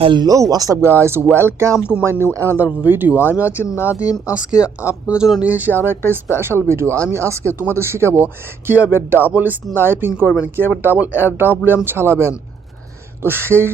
Hello WhatsApp guys welcome to my new another video আমি আছি নাদিম। আজকে আপনাদের জন্য নিয়ে এসেছি আরও একটা স্পেশাল ভিডিও আমি আজকে তোমাদের শেখাবো কীভাবে ডাবল স্নাইপিং করবেন, কীভাবে ডাবল এম চালাবেন। তো সেই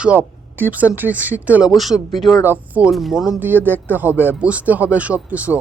সব টিপস অ্যান্ড ট্রিক্স শিখতে হলে অবশ্যই ভিডিওটা ফুল মন দিয়ে দেখতে হবে, বুঝতে হবে সব কিছু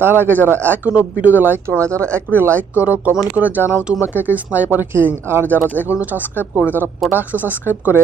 তার আগে যারা এখনও ভিডিওতে লাইক করো না তারা এখনই লাইক করো কমেন্ট করে জানাও তোমরা কে কে স্নাইপার কিং আর যারা এখনও সাবস্ক্রাইব করি তারা প্রোডাক্টসে সাবস্ক্রাইব করে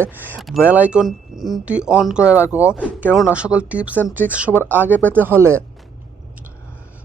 বেল আইকনটি অন করে রাখো। কেননা সকল টিপস অ্যান্ড ট্রিক্স সবার আগে পেতে হলে।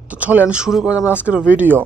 তো চলেন শুরু করলাম আজকের ভিডিও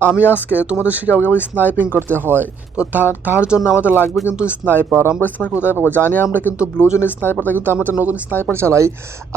আমি আজকে তোমাদের শিখাবো কীভাবে স্নাইপিং করতে হয়। তো তার তার জন্য আমাদের লাগবে কিন্তু স্নাইপার আমরা স্নাইপার কোথায় পাবো? জানি আমরা কিন্তু ব্লু জোনের স্নাইপারটা কিন্তু আমরা নতুন স্নাইপার চালাই।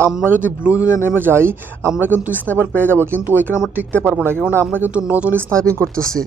আমরা যদি ব্লু জোনে নেমে যাই, আমরা কিন্তু স্নাইপার পেয়ে যাব, কিন্তু ওইখানে আমরা টিকতে পারব না কারণ আমরা কিন্তু নতুন স্নাইপিং করতেছি।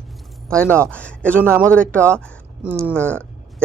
তাই না? এজন্য আমাদের একটা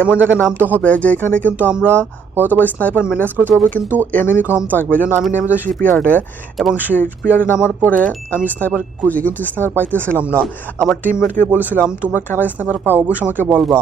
এমন জায়গায় নামতে হবে যে এখানে কিন্তু আমরা হয়তো বা স্নাইপার ম্যানেজ করতে পারব, কিন্তু এনিমি কম থাকবে। জন্য আমি নেমে যাই শিপইয়ার্ডে এবং শিপইয়ার্ডে নামার পরে আমি স্নাইপার খুঁজি, কিন্তু স্নাইপার পাইতেছিলাম না। আমার টিমমেটকে বলেছিলাম, তোমরা কারা স্নাইপার পাও, অবশ্যই আমাকে বলবা।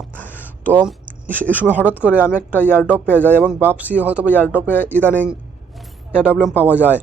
তো এই সময় হঠাৎ করে আমি একটা ইয়ারড্রপ পেয়ে যাই এবং ভাবছি হয়তো বা ইয়ারড্রপে ইদানিং এডাব্লিউএম পাওয়া যায়।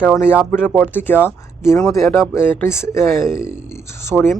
কারণ এই আপডেটের পর থেকে গেমের মধ্যে অ্যাডাপ একটা সরি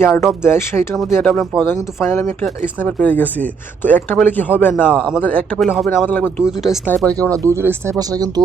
ইয়ারডপ দেয় সেইটার মধ্যে এডাব্লিউএম পাওয়া যায়, কিন্তু ফাইনালি আমি একটা স্নাইপার পেয়ে গেছি। তো একটা পেলে কি হবে না? আমাদের একটা পেলে হবে না, আমাদের লাগবে দুই, দুইটা স্নাইপার কেননা দুই, দুইটা স্নাইপার ছাড়া কিন্তু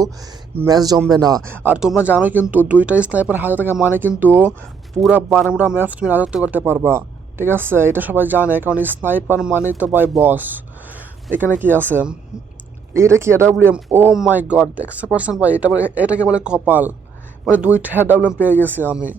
ম্যাচ জমবে না। আর তোমরা জানো কিন্তু দুইটা স্নাইপার হাতে থাকা মানে কিন্তু পুরা বারমুড়া ম্যাচ তুমি রাজত্ব করতে পারবা। ঠিক আছে? এটা সবাই জানে, কারণ স্নাইপার মানে তো বাই বস এখানে কি আছে? এটা কি এডাব্লিউএম ও মাই গড একশো পার্সেন্ট ভাই? এটা এটাকে বলে কপাল। মানে দুইটা এডাব্লিউএম পেয়ে গেছি আমি।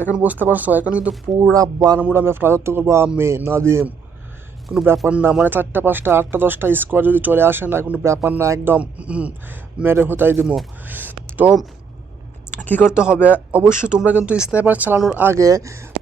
এখন বুঝতে পারছ, এখন কিন্তু পুরা বারমুড়া ম্যাপ রাজত্ব করব, আমি, নাদিম। কোনো ব্যাপার না মানে চারটা পাঁচটা, আটটা দশটা স্কোয়ার যদি চলে আসে না, কোনো ব্যাপার না, একদম মেরে হতাই দিব তো কী করতে হবে, অবশ্যই তোমরা কিন্তু স্নাইপার চালানোর আগে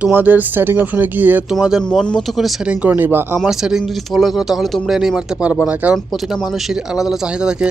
তোমাদের সেটিং অপশনে গিয়ে তোমাদের মন মতো করে সেটিং করে নিবা। আমার সেটিং যদি ফলো করো, তাহলে তোমরা এনেই মারতে পারবে না, কারণ প্রতিটা মানুষের আলাদা আলাদা চাহিদা থাকে,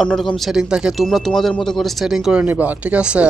অন্যরকম সেটিং থাকে, তোমরা তোমাদের মতো করে সেটিং করে নিবা, ঠিক আছে?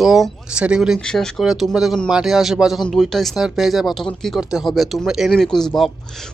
তো সেটিং উটিং শেষ করে তোমরা যখন মাঠে আসে বা যখন দুইটা স্নাইপার পেয়ে যাবে, তখন কি করতে হবে? তোমরা এনিমি খুঁজবা।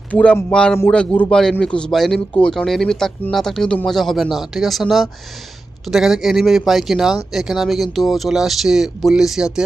পুরা মার মুড়া গুরুবার এনিমি খুঁজবা। এনিমি কই? কারণ এনিমি তাক না থাকলে কিন্তু মজা হবে না, ঠিক আছে না? তো দেখা যাক এনিমি আমি পাই কিনা। এখানে আমি কিন্তু চলে আসছি বুল্লিসিয়াতে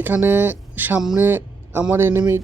এখানে সামনে আমার এনিমি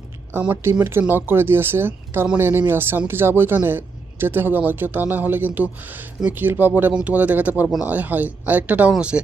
আমার টিমমেটকে নক করে দিয়েছে। তার মানে এনিমি আছে। আমি কি যাব এখানে? যেতে হবে আমাকে, তা না হলে কিন্তু আমি কিল পাবো না এবং তোমাদের দেখাতে পারব না। আয় হাই আর একটা ডাউন হচ্ছে।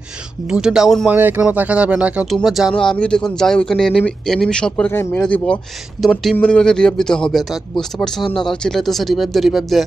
দুইটা ডাউন মানে এখানে আমার দেখা যাবে না, কারণ তোমরা জানো, আমি যদি এখন যাই, ওইখানে এনিমি এনিমি সব করে এখানে মেরে দিব, কিন্তু আমার টিম মেটগুলোকে রিভাইভ দিতে হবে। তা বুঝতে পারছ না, তারা চিল্লাইতেছে রিভাইভ দে রিভাইভ দে।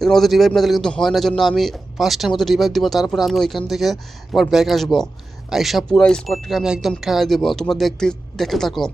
এগুলো ওদের রিভাইভ না দিলে কিন্তু হয় না জন্য আমি ফার্স্ট টাইম ওদের রিভাইভ দিব, তারপরে আমি ওইখান থেকে আবার ব্যাক আসব। আইসা পুরা স্কোয়াডটাকে আমি একদম খেয়াই দেবো, তোমরা দেখতে দেখতে থাকো।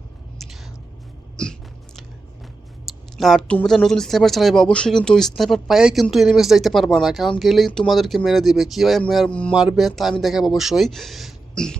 আর তোমরা নতুন স্নাইপার চালাইবে, অবশ্যই কিন্তু স্নাইপার পায়ে কিন্তু এনিমেস যাইতে পারবা না, কারণ গেলেই তোমাদেরকে মেরে দিবে। কীভাবে মের- মারবে তা আমি দেখাবো অবশ্যই।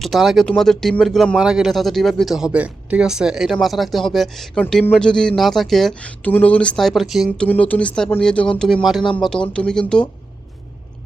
তো তার আগে তোমাদের টিমমেটগুলো মারা গেলে তাদের রিভাইভ দিতে হবে, ঠিক আছে? এটা মাথা রাখতে হবে, কারণ টিমমেট যদি না থাকে, তুমি নতুন স্নাইপার কিং তুমি নতুন স্নাইপার নিয়ে যখন তুমি মাঠে নামবা, তখন তুমি কিন্তু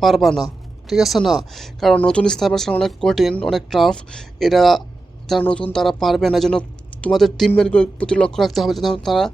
পারবা না, ঠিক আছে না? কারণ নতুন স্নাইপার ছাড়া অনেক কঠিন, অনেক টাফ এটা যারা নতুন তারা পারবে না যেন তোমাদের টিমমেটগুলোর প্রতি লক্ষ্য রাখতে হবে, যেন তারা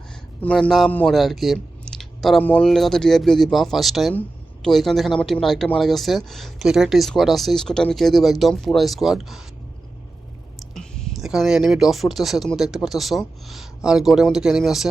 মানে নাম মরে আর কি। তারা মরলে তাদের রিয়াইভ দিয়ে দিবা ফার্স্ট টাইম তো এখানে দেখেন আমার টিমের আরেকটা মারা গেছে। তো এখানে একটা স্কোয়াড আছে স্কোয়াডটা আমি কে দেবো একদম পুরো স্কোয়াড এখানে এনিমি ডফ ফুটতেছে, তোমরা দেখতে পারতেছো। আর গড়ের মধ্যে এনিমি আছে।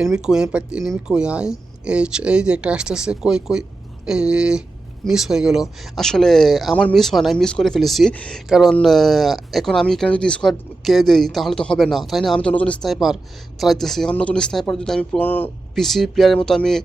এনিমি কই? এনিমি কই আয় এই এই যে একটা আসতেছে, কই কই এই মিস হয়ে গেল। আসলে আমার মিস হয় না মিস করে ফেলেছি। কারণ এখন আমি এখানে যদি স্কোয়াড কে দিই, তাহলে তো হবে না। তাই না? আমি তো নতুন স্নাইপার চালাইতেছি। এখন নতুন স্নাইপার যদি আমি পুরোনো পিসি প্লেয়ারের মতো আমি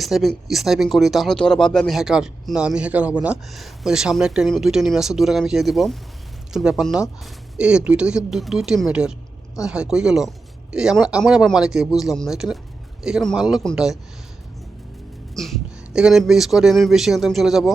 স্নাইপিং স্নাইপিং করি, তাহলে তো ওরা ভাববে আমি হ্যাকার না, আমি হ্যাকার হব না। ওই সামনে একটা enemy- দুইটা নেমে আছে দুটাকে আমি কে দিব। কোনো ব্যাপার না। এই দুইটা দেখি দুই টিম মেটের হাই কই গেল? এই আমার আমার আবার মারে কে? বুঝলাম না। এখানে এখানে মারলো কোনটায়? এখানে স্কোয়াড এনিমি বেশি এখান আমি চলে যাব।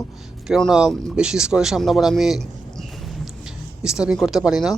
কেননা, বেশি স্কোয়ারের সামনে আবার আমি স্নাইপিং করতে পারি না।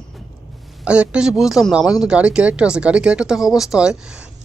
আর, একটা যে বুঝলাম না, আমার কিন্তু গাড়ি ক্যারেক্টার আছে। গাড়ি ক্যারেক্টার থাকা অবস্থায়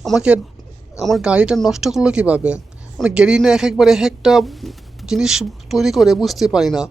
আমাকে, আমার গাড়িটা নষ্ট করল কীভাবে? মানে গেড়ি না এক একবার এক একটা জিনিস তৈরি করে বুঝতে পারি না।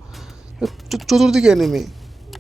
চতুর্দিকে নেমে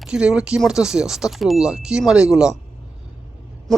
কী রে এগুলো কী মারতেছে? আস্তাকফিরুল্লাহ কী মারে এগুলা?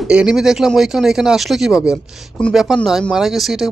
এনিমি দেখলাম ওইখানে, এখানে আসলো কীভাবে? কোনো ব্যাপার না, আমি মারা গেছি, এটা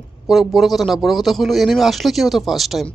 বড় কথা না, বড় কথা হলো এনিমি আসলো কীভাবে হতো ফার্স্ট টাইম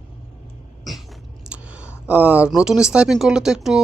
আর নতুন স্নাইপিং করলে তো একটু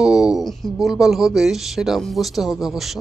ভুলভাল হবেই, সেটা বুঝতে হবে অবশ্য।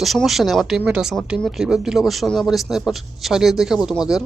তো সমস্যা নেই, আমার টিমমেট আছে, আমার টিমমেট রিভাইভ দিলে অবশ্য, আমি আবার স্নাইপার চালিয়ে দেখাবো তোমাদের।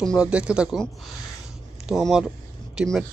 তোমরা দেখতে থাকো। তো আমার টিমমেট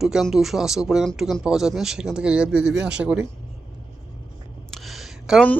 টুকান দুশো আছে, উপরে টুকান পাওয়া যাবে, সেখান থেকে রিভাইভ দিয়ে দিবে, আশা করি। কারণ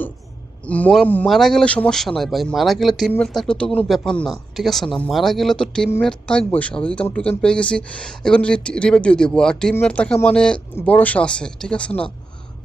মারা গেলে সমস্যা নাই ভাই। মারা গেলে টিমমেট থাকলে তো কোনো ব্যাপার না, ঠিক আছে না? মারা গেলে তো টিমমেট থাকবোই যদি আমার টোকেন পেয়ে গেছি, এখন রিভাইভ দিয়ে দেবো। আর টিমমেট থাকা মানে ভরসা আছে, ঠিক আছে না?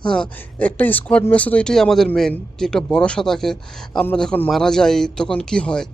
হ্যাঁ একটা স্কোয়াড ম্যাচে তো এটাই আমাদের মেন যে একটা ভরসা থাকে। আমরা যখন মারা যাই, তখন কি হয়?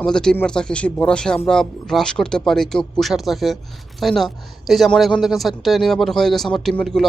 আমাদের টিমমেট থাকে, সেই ভরসায় আমরা রাশ করতে পারি, কেউ পুষার থাকে, তাই না? এই যে আমার এখন দেখেন চারটে এনিমি আবার হয়ে গেছে, আমার টিমমেটগুলো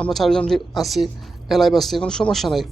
আমরা চারজন আছি এলাইভ আছি এখন সমস্যা নাই।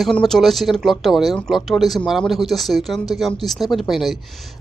এখন আমরা চলে এসেছি এখানে ক্লক টাওয়ারে এখন ক্লক টাওয়ারে দেখছি মারামারি হইতেছে, এখান থেকে আমি তো স্নাইপারই পাই নাই।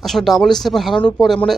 আসলে ডাবল স্নাইপার হারানোর পরে মানে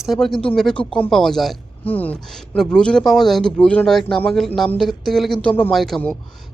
স্নাইপার কিন্তু ম্যাপে খুব কম পাওয়া যায়। হুম মানে ব্লু জোনে পাওয়া যায়, কিন্তু ব্লু জোনে ডাইরেক্ট নামা গেলে, নাম দেখতে গেলে কিন্তু আমরা মাই খামো।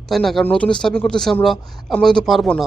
তাই না? কারণ নতুন স্নাইপিং করতেছি আমরা আমরা কিন্তু পারব না।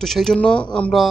তো সেই জন্য আমরা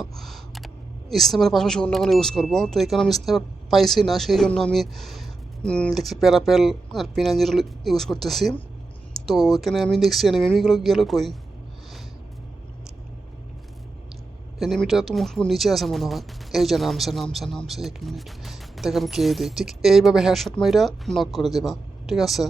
স্নাইপারের পাশাপাশি অন্য কোনো ইউজ করব। তো এখানে আমি স্নাইপার পাইছি না, সেই জন্য আমি দেখছি প্যারাপেল আর পিনান ইউজ করতেছি। তো এখানে আমি দেখছি এনিমিগুলো গেল কই? এনিমিটা তো মোট নিচে আছে মনে হয়। এই যে নামছে নামছে নামছে, এক মিনিট। দেখ আমি কে দিই। ঠিক এইভাবে হেডশট মাইরা নক করে দেবা। ঠিক আছে?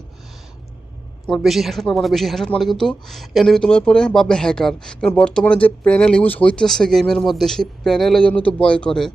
আবার বেশি হেডশট মারবা না, বেশি হেডশট মারলে কিন্তু এনিমি তোমার পরে ভাববে হ্যাকার কারণ বর্তমানে যে প্যানেল ইউজ হইতেছে গেমের মধ্যে, সেই প্যানেলের জন্য তো ভয় করে।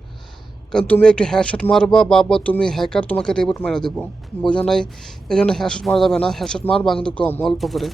কারণ তুমি একটু হেডশট মারবা বাবা তুমি হ্যাকার তোমাকে রিপোর্ট মারা দেবো। বোঝা নাই? এই জন্য হেডশট মারা যাবে না। হেডশট মারবা কিন্তু কম, অল্প করে।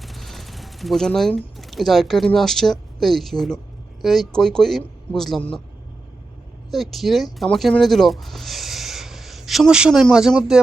বোঝা নাই? এই যে আরেকটা টিমে আসছে, এই কী হইল? এই কই কই বুঝলাম না। এই কী রে? আমাকে মেরে দিল। সমস্যা নাই, মাঝে মধ্যে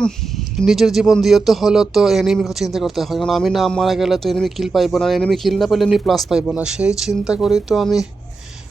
নিজের জীবন দিয়ে তো হলেও তো এনিমি কথা চিন্তা করতে হয়। কারণ আমি না মারা গেলে তো এনিমি কিল পাইবো না এনিমি কিল না পেলে এনিমি প্লাস পাইবো না। সেই চিন্তা করেই তো আমি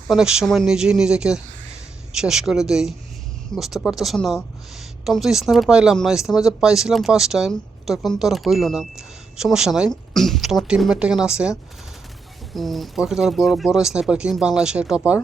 অনেক সময় নিজেই নিজেকে শেষ করে দেই। বুঝতে পারতেছো না? তো আমি তো স্নাইপার পাইলাম না। স্নাইপার যে পাইছিলাম ফার্স্ট টাইম তখন তো আর হইল না। সমস্যা নাই। তোমার টিমমেট এখানে আছে। ওকে তোমার বড় বড় স্নাইপার কিং বাংলাদেশের টপার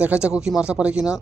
দেখা যাক ও কি মারতে পারে কিনা।